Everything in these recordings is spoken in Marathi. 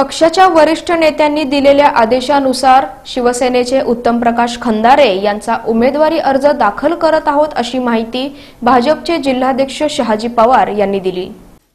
पक्षाच्या वरिष्ठ नेत्यांनी दिलेल्या आदेशानुसार शिवसेनेचे उत्तम प्रकाश खंदारे यांचा उमेदवारी अर्ज दाखल करत आहोत अशी माहिती भाजपचे जिल्हाध्यक्ष शहाजी पवार यांनी दिली.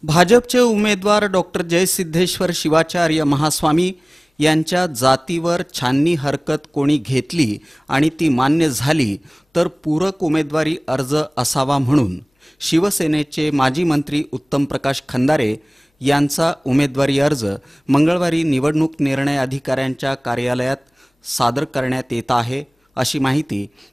भाजपचे उमेदवार डॉक्टर जयसिद्धेश्वर शिवाचार्य महास्वामी यांच्या जातीवर छाननी हरकत कोणी घेतली आणि ती मान्य झाली तर पूरक उमेदवारी अर्ज असावा म्हणून शिवसेनेचे माजी मंत्री उत्तम प्रकाश खंदारे यांचा उमेदवारी अर्ज मंगळवारी निवडणूक निर्णय अधिकाऱ्यांच्या कार्यालयात सादर करण्यात येत आहे अशी माहिती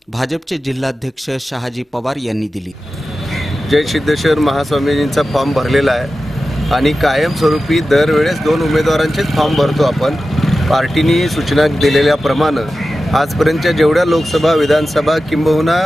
भाजपचे जिल्हाध्यक्ष शहाजी पवार यांनी दिली. जय सिद्धेश्वर महास्वामीजींचा फॉर्म भरलेला आहे आणि कायमस्वरूपी दरवेळेस दोन उमेदवारांचेच फॉर्म भरतो आपण. पार्टीने सूचना दिलेल्याप्रमाणे आजपर्यंतच्या जेवढ्या लोकसभा विधानसभा किंबहुना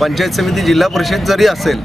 पंचायत समिती जिल्हा परिषद जरी असेल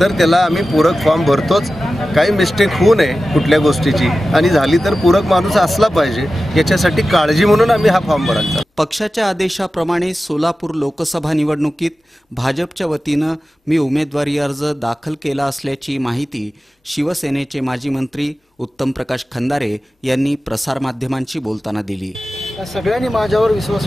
तर त्याला आम्ही पूरक फॉर्म भरतोच. काही मिस्टेक होऊ नये कुठल्या गोष्टीची. आणि झाली तर पूरक माणूस असला पाहिजे याच्यासाठी काळजी म्हणून आम्ही हा फॉर्म भरायचा. पक्षाच्या आदेशाप्रमाणे सोलापूर लोकसभा निवडणुकीत भाजपच्या वतीनं मी उमेदवारी अर्ज दाखल केला असल्याची माहिती शिवसेनेचे माजी मंत्री उत्तम प्रकाश खंदारे यांनी प्रसारमाध्यमांशी बोलताना दिली. या सगळ्यांनी माझ्यावर विश्वास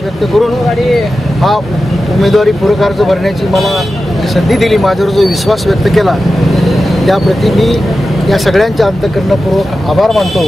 व्यक्त करून हा उमेदवारी पूरक अर्ज भरण्याची मला संधी दिली माझ्यावर जो विश्वास व्यक्त केला त्याप्रती मी या सगळ्यांच्या अंतकरणपूर्वक आभार मानतो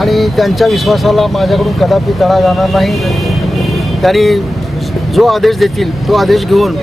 आणि त्यांच्या विश्वासाला माझ्याकडून कदापि तडा जाणार नाही त्यांनी जो आदेश देतील तो आदेश घेऊन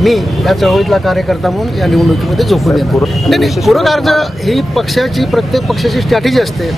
मी या चळवळीतला कार्यकर्ता म्हणून या निवडणुकीमध्ये झोकून येणार नाही नाही ही पक्षाची प्रत्येक पक्षाची स्ट्रॅटेजी असते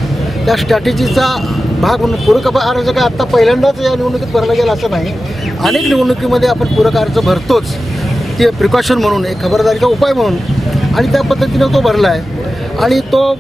त्या स्ट्रॅटेजीचा भाग म्हणून पूरक अर्ज काय आत्ता पहिल्यांदाच या निवडणुकीत भरला गेला असं नाही. अनेक निवडणुकीमध्ये आपण पूरक अर्ज भरतोच. ते प्रिकॉशन म्हणून एक खबरदारीचा उपाय म्हणून. आणि त्या पद्धतीनं तो भरला आहे आणि तो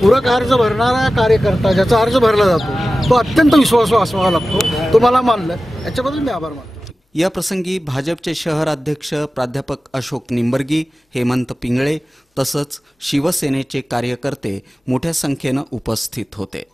पूरक अर्ज भरणारा कार्यकर्ता ज्याचा अर्ज भरला जातो तो अत्यंत विश्वासू असावा लागतो. तो मला मानलं. याच्याबद्दल मी आभार मानतो. या प्रसंगी भाजपचे शहर अध्यक्ष प्राध्यापक अशोक निंबर्गी हेमंत पिंगळे तसंच शिवसेनेचे कार्यकर्ते मोठ्या संख्येनं उपस्थित होते.